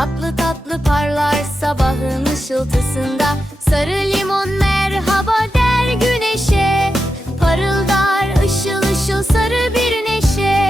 Tatlı tatlı parlar sabahın ışıltısında. Sarı limon merhaba der güneşe. Parıldar ışıl ışıl sarı bir neşe.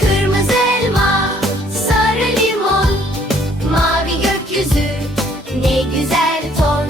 Kırmızı elma, sarı limon. Mavi gökyüzü, ne güzel ton.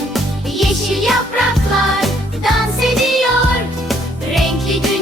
Yeşil yapraklar dans ediyor. Renkli dünya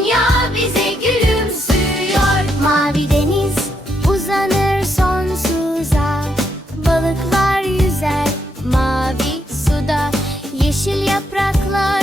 mavi suda Yeşil yapraklar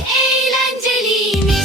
eğlenceliymiş.